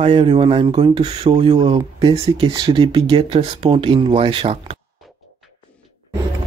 Hi everyone, I'm going to show you a basic HTTP GET response in Wireshark.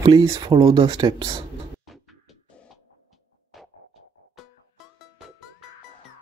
Please follow the steps.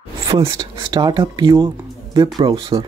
First, start up your web browser.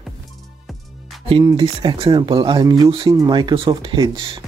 In this example, I am using Microsoft Edge.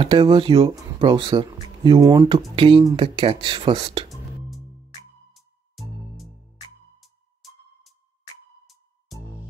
Whatever your browser, you want to clean the cache first.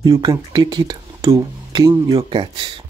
You can click it to clean your cache.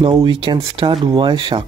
Now we can start Wireshark.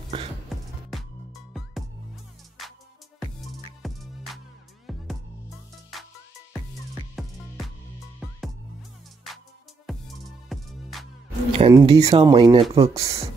And these are my networks.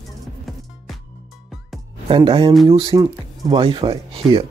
And I am using Wi-Fi here.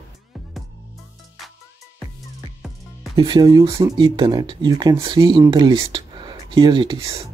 If you are using Ethernet, you can see in the list. Here it is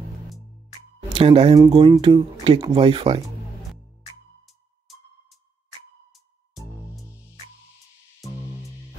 and I am going to click Wi-Fi.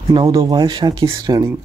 Now the Wireshark is running.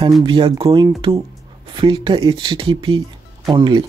And we are going to filter HTTP only.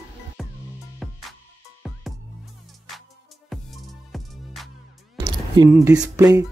In display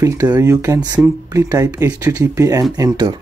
filter you can simply type http and enter.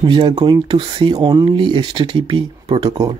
We are going to see only http protocol.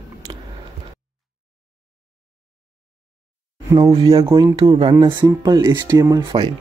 Now we are going to run a simple html file.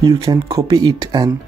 You can copy it and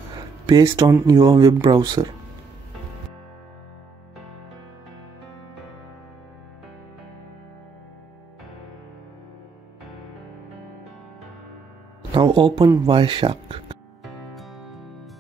paste on your web browser. Now open Wireshark.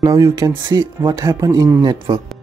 Now you can see what happened in network.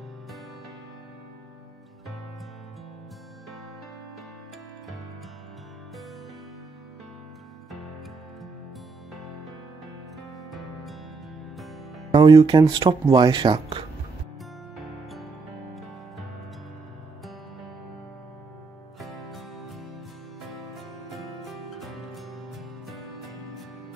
Now you can stop Wireshark.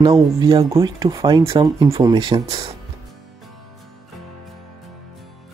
Now we are going to find some informations.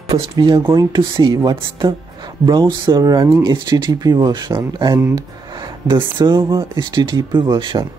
First we are going to see what's the browser running HTTP version and the server HTTP version.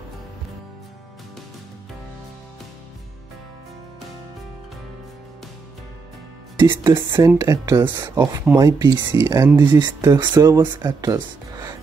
Is the send address of my PC and this is the server's address.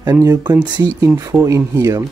And you can see info in here.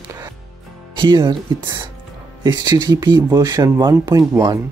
Here it's HTTP version 1.1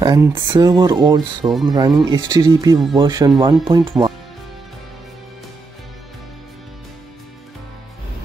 and server also running HTTP version 1.1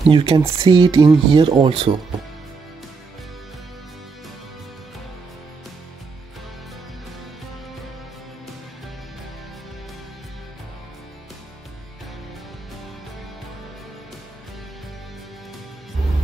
you can see it in here also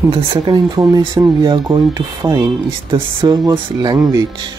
The second information we are going to find is the server's language.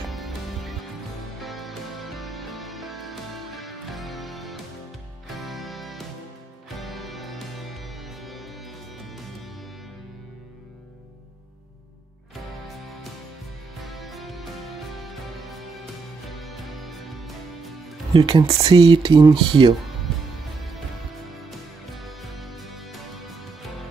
You can see it in here.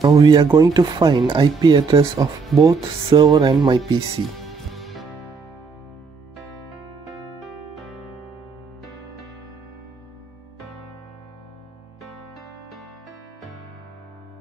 Now we are going to find IP address of both server and my PC.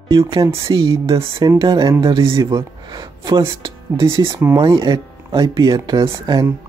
You can see the sender and the receiver. First, this is my IP address and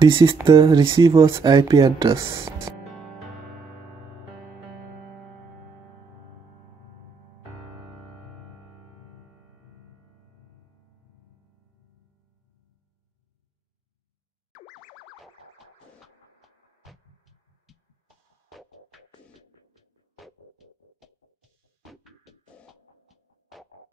this is the receiver's IP address.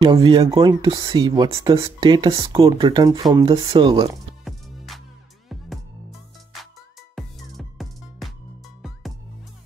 Now we are going to see what's the status code written from the server.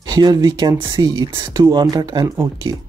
Here we can see it's 200 and OK.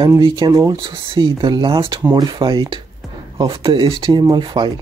And we can also see the last modified of the HTML file.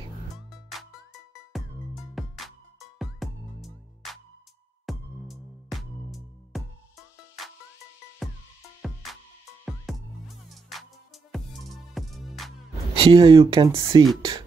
Here you can see it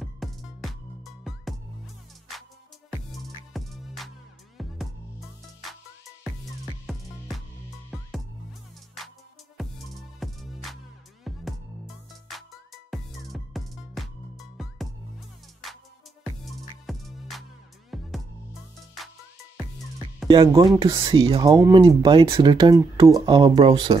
we are going to see how many bytes return to our browser.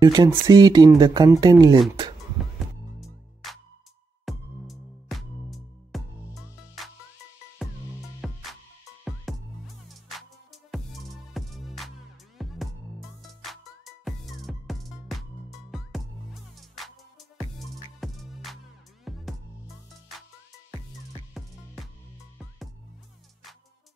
You can see it in the content length.